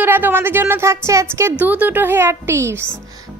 বন্ধুরা, তোমাদের জন্য থাকছে আজকে দু দুটো হেয়ার টিপস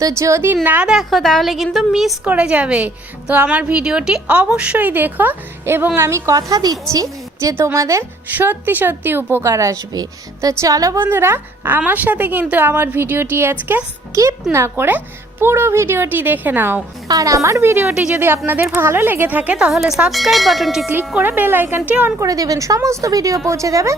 তো যদি না দেখো, তাহলে কিন্তু মিস করে যাবে। তো আমার ভিডিওটি অবশ্যই দেখো এবং আমি কথা দিচ্ছি যে তোমাদের সত্যি সত্যি উপকার আসবে। তো চলো বন্ধুরা, আমার সাথে কিন্তু আমার ভিডিওটি আজকে স্কিপ না করে পুরো ভিডিওটি দেখে নাও। আর আমার ভিডিওটি যদি আপনাদের ভালো লেগে থাকে, তাহলে সাবস্ক্রাইব বাটনটি ক্লিক করে বেল আইকনটি অন করে দেবেন। সমস্ত ভিডিও পৌঁছে যাবে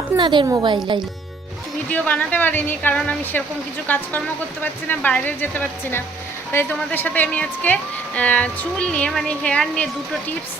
আপনাদের মোবাইলে ভিডিও বানাতে পারিনি, কারণ আমি সেরকম কিছু কাজকর্ম করতে পারছি না, বাইরে যেতে পারছি না। তাই তোমাদের সাথে আমি আজকে চুল নিয়ে মানে হেয়ার নিয়ে দুটো টিপস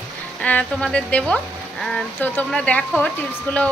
তোমাদের দেব। তো তোমরা দেখো টিপসগুলো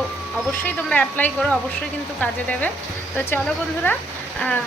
অবশ্যই তোমরা অ্যাপ্লাই করো, অবশ্যই কিন্তু কাজে দেবে। তো চলো বন্ধুরা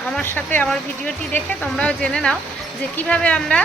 আমার সাথে আমার ভিডিওটি দেখে তোমরাও জেনে নাও যে কীভাবে আমরা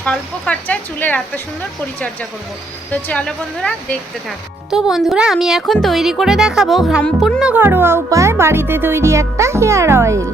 স্বল্প খরচায় চুলের এত সুন্দর পরিচর্যা করব। তো চলো বন্ধুরা, দেখতে থাকো। তো বন্ধুরা, আমি এখন তৈরি করে দেখাবো সম্পূর্ণ ঘরোয়া উপায় বাড়িতে তৈরি একটা হেয়ার অয়েল।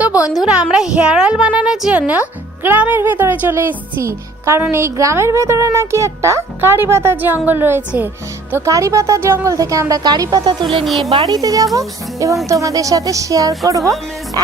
তো বন্ধুরা, আমরা হেয়ার অয়েল বানানোর জন্য গ্রামের ভেতরে চলে এসেছি। কারণ এই গ্রামের ভেতরে নাকি একটা কারি পাতার জঙ্গল রয়েছে। তো কারি পাতার জঙ্গল থেকে আমরা কারি পাতা তুলে নিয়ে বাড়িতে যাব এবং তোমাদের সাথে শেয়ার করব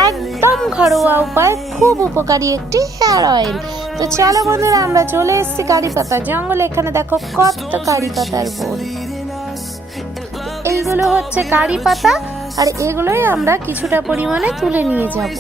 একদম ঘরোয়া উপায় খুব উপকারী একটি হেয়ার অয়েল। তো চলো বন্ধুরা, আমরা চলে এসেছি কারি পাতা জঙ্গলে। এখানে দেখো কত কারি পাতার বোল এইগুলো হচ্ছে কারি পাতা, আর এগুলোই আমরা কিছুটা পরিমাণে তুলে নিয়ে যাব।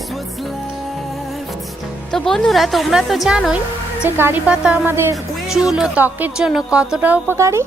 তো বন্ধুরা, তোমরা তো জানোই যে কারি পাতা আমাদের চুল ও ত্বকের জন্য কতটা উপকারী।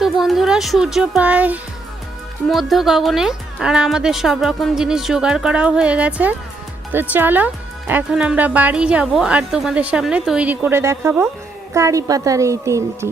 তো বন্ধুরা, সূর্য প্রায় মধ্য গগনে, আর আমাদের সব রকম জিনিস জোগাড় করাও হয়ে গেছে। তো চলো, এখন আমরা বাড়ি যাব আর তোমাদের সামনে তৈরি করে দেখাবো কারি পাতার এই তেলটি।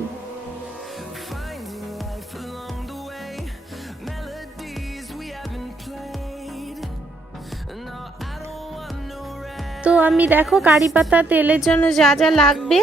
তো আমি দেখো কারি পাতা তেলের জন্য যা যা লাগবে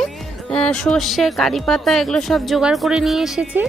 সর্ষে, কারি পাতা, এগুলো সব জোগাড় করে নিয়ে এসেছি।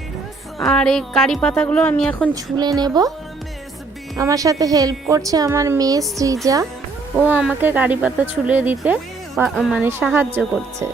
আর এই কারি পাতাগুলো আমি এখন ছুলে নেব। আমার সাথে হেল্প করছে আমার মেয়ে শ্রীজা ও আমাকে কারি পাতা ছুলে দিতে মানে সাহায্য করছে।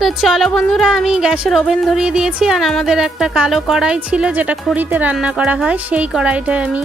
তো চলো বন্ধুরা, আমি গ্যাসের ওভেন ধরিয়ে দিয়েছি আর আমাদের একটা কালো কড়াই ছিল যেটা খড়িতে রান্না করা হয়। সেই কড়াইটায় আমি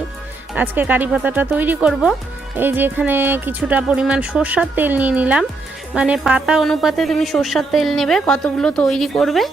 আজকে কারি পাতাটা তৈরি করব। এই যে এখানে কিছুটা পরিমাণ সর্ষার তেল নিয়ে নিলাম। মানে পাতা অনুপাতে তুমি সর্ষার তেল নেবে, কতগুলো তৈরি করবে,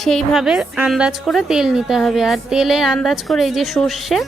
সেইভাবে আন্দাজ করে তেল নিতে হবে। আর তেলের আন্দাজ করে এই যে সর্ষে,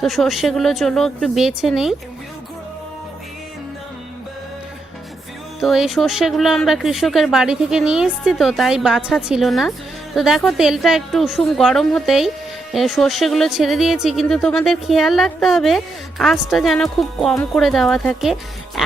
তো সর্ষেগুলো চলো একটু বেছে নেই। তো এই সর্ষেগুলো আমরা কৃষকের বাড়ি থেকে নিয়ে এসেছি তো তাই বাছা ছিল না। তো দেখো তেলটা একটু উষুম গরম হতেই সর্ষেগুলো ছেড়ে দিয়েছি, কিন্তু তোমাদের খেয়াল রাখতে হবে, আঁচটা যেন খুব কম করে দেওয়া থাকে,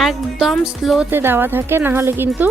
একদম স্লোতে দেওয়া থাকে না হলে কিন্তু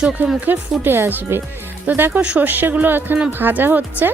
চোখে মুখে ফুটে আসবে। তো দেখো সর্ষেগুলো এখানে ভাজা হচ্ছে,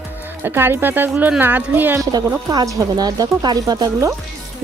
কারি পাতাগুলো না ধুয়ে সেটা কোনো কাজ হবে না। আর দেখো কারি পাতাগুলো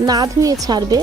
না ধুয়ে ছাড়বে।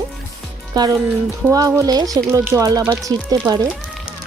কারণ ধোয়া হলে সেগুলো জল আবার ছিটতে পারে।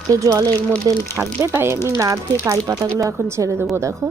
তো জল এর মধ্যে থাকবে, তাই আমি না ধুয়ে কারি পাতাগুলো এখন ছেড়ে দেবো, দেখো।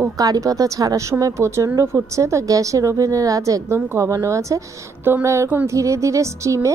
ও, কারি পাতা ছাড়ার সময় প্রচণ্ড ফুটছে, তো গ্যাসের ওভেনের আজ একদম কমানো আছে। তোমরা এরকম ধীরে ধীরে স্টিমে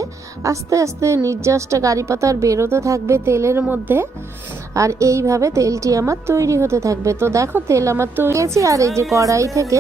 আস্তে আস্তে নির্যাসটা কারি পাতার বেরোতে থাকবে তেলের মধ্যে, আর এইভাবে তেলটি আমার তৈরি হতে থাকবে। তো দেখো, তেল আমার তৈরি হয়েছে, আর এই যে কড়াই থেকে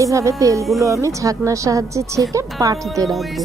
এইভাবে তেলগুলো আমি ছাকনার সাহায্যে ছেঁকে পাটিতে রাখব।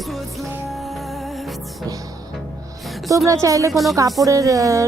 তোমরা চাইলে কোনো কাপড়ের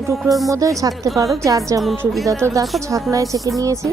টুকরোর মধ্যে ছাকতে পারো, যার যেমন সুবিধা। তো দেখো, ছাকনায় ছেঁকে নিয়েছি।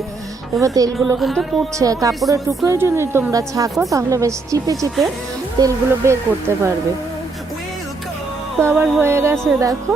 এবার তেলগুলো কিন্তু পুড়ছে। কাপড়ের টুকরোয় যদি তোমরা ছাকো, তাহলে বেশ চিপে চিপে তেলগুলো বের করতে পারবে। তো আবার হয়ে গেছে, দেখো।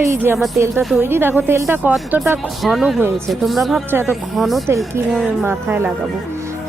এই যে আমার তেলটা তৈরি। দেখো, তেলটা কতটা ঘন হয়েছে। তোমরা ভাবছ এত ঘন তেল কীভাবে মাথায় লাগাবো?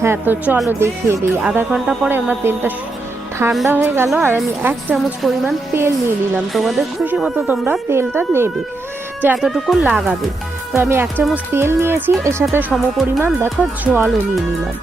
হ্যাঁ তো চলো দেখিয়ে দিই। আধা ঘণ্টা পরে আমার তেলটা ঠান্ডা হয়ে গেল আর আমি এক চামচ পরিমাণ তেল নিয়ে নিলাম। তোমাদের খুশি মতো তোমরা তেলটা নেবে যতটুকু লাগাবে। তো আমি এক চামচ তেল নিয়েছি, এর সাথে সমপরিমাণ দেখো জলও নিয়ে নিলাম।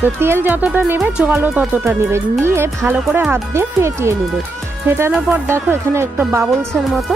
তো তেল যতটা নেবে, জলও ততটা নেবে। নিয়ে ভালো করে হাত দিয়ে ফেটিয়ে নেবে। ফেটানোর পর দেখো এখানে একটা বাবলসের মতো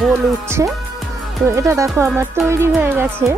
বোল উঠছে। তো এটা দেখো আমার তৈরি হয়ে গেছে।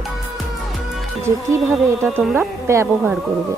যে কীভাবে এটা তোমরা ব্যবহার করবে।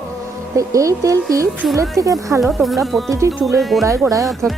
তো এই তেলটি চুলের থেকে ভালো, তোমরা প্রতিটি চুলের গোড়ায় গোড়ায় অর্থাৎ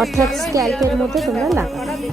অর্থাৎ স্ক্যাল্পের মধ্যে তোমরা লাগাবে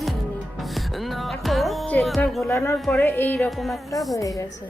তেলটা ঘোলানোর পরে এই রকম একটা হয়ে গেছে।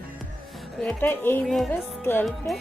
এটা এইভাবে স্ক্যাল্পে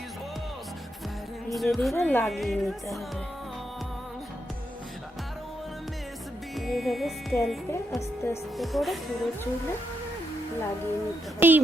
ধীরে ধীরে লাগিয়ে নিতে হবে। এইভাবে স্ক্যাল্পে আস্তে আস্তে করে পুরো চুলে এই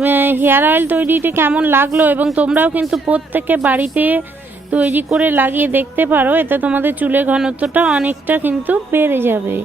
হেয়ার অয়েল তৈরিটি কেমন লাগল এবং তোমরাও কিন্তু প্রত্যেকে বাড়িতে তৈরি করে লাগিয়ে দেখতে পারো, এতে তোমাদের চুলের ঘনত্বটা অনেকটা কিন্তু বেড়ে যাবে।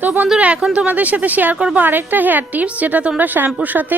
তো বন্ধুরা, এখন তোমাদের সাথে শেয়ার করব আরেকটা হেয়ার টিপস যেটা তোমরা শ্যাম্পুর সাথে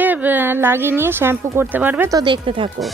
লাগিয়ে নিয়ে শ্যাম্পু করতে পারবে, তো দেখতে থাকো।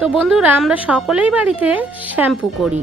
তো বন্ধুরা, আমরা সকলেই বাড়িতে শ্যাম্পু করি।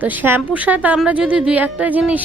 তো শ্যাম্পুর সাথে আমরা যদি দুই একটা জিনিস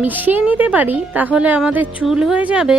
মিশিয়ে নিতে পারি, তাহলে আমাদের চুল হয়ে যাবে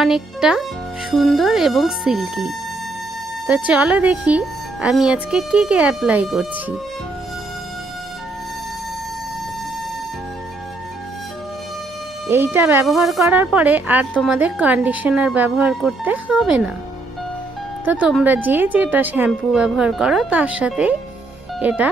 অনেকটা সুন্দর এবং সিল্কি। তো চলো দেখি আমি আজকে কি কি অ্যাপ্লাই করছি। এইটা ব্যবহার করার পরে আর তোমাদের কন্ডিশনার ব্যবহার করতে হবে না। তো তোমরা যে যেটা শ্যাম্পু ব্যবহার করো, তার সাথে এটা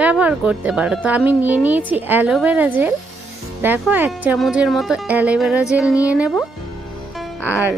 ব্যবহার করতে পারো। তো আমি নিয়ে নিয়েছি অ্যালোভেরা জেল দেখো, এক চামচের মতো অ্যালোভেরা জেল নিয়ে নেব। আর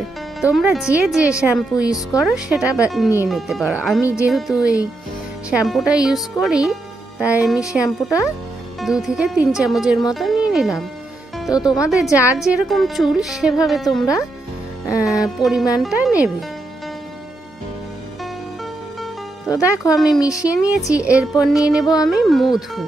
তোমরা যে যে শ্যাম্পু ইউজ করো, সেটা নিয়ে নিতে পারো। আমি যেহেতু এই শ্যাম্পুটা ইউজ করি, তাই আমি শ্যাম্পুটা দু থেকে তিন চামচের মতো নিয়ে নিলাম। তো তোমাদের যার যেরকম চুল, সেভাবে তোমরা পরিমাণটা নেবে। তো দেখো, আমি মিশিয়ে নিয়েছি। এরপর নিয়ে নেব আমি মধু।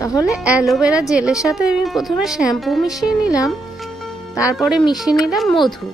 তাহলে অ্যালোভেরা জেলের সাথে আমি প্রথমে শ্যাম্পু মিশিয়ে নিলাম, তারপরে মিশিয়ে নিলাম মধু।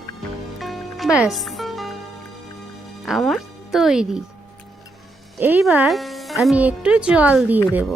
ব্যাস, আমার তৈরি। এইবার আমি একটু জল দিয়ে দেব।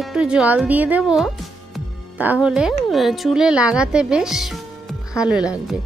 একটু জল দিয়ে দেব, তাহলে চুলে লাগাতে বেশ ভালো লাগবে।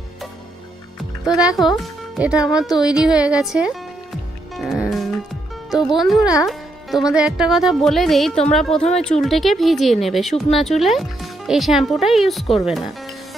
তো দেখো, এটা আমার তৈরি হয়ে গেছে। তো বন্ধুরা, তোমাদের একটা কথা বলে দেই, তোমরা প্রথমে চুলটাকে ভিজিয়ে নেবে। শুকনা চুলে এই শ্যাম্পুটা ইউজ করবে না।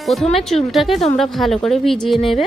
প্রথমে চুলটাকে তোমরা ভালো করে ভিজিয়ে নেবে।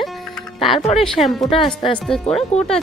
তারপরে শ্যাম্পুটা আস্তে আস্তে করে গোটা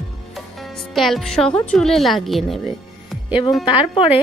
স্ক্যাল্প সহ চুলে লাগিয়ে নেবে। এবং তারপরে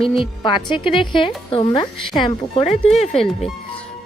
মিনিট পাঁচেক রেখে তোমরা শ্যাম্পু করে ধুয়ে ফেলবে।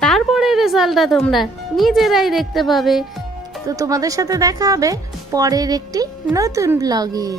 তারপরে রেজাল্টটা তোমরা নিজেরাই দেখতে পাবে। তো তোমাদের সাথে দেখা হবে। পরের একটি নতুন ব্লগে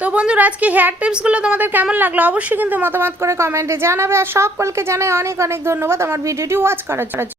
তো বন্ধুরা, আজকে হেয়ার টিপসগুলো তোমাদের কেমন লাগল অবশ্যই কিন্তু মতামত করে কমেন্টে জানাবে। আর সকলকে জানাই অনেক অনেক ধন্যবাদ আমার ভিডিওটি ওয়াচ করার জন্য।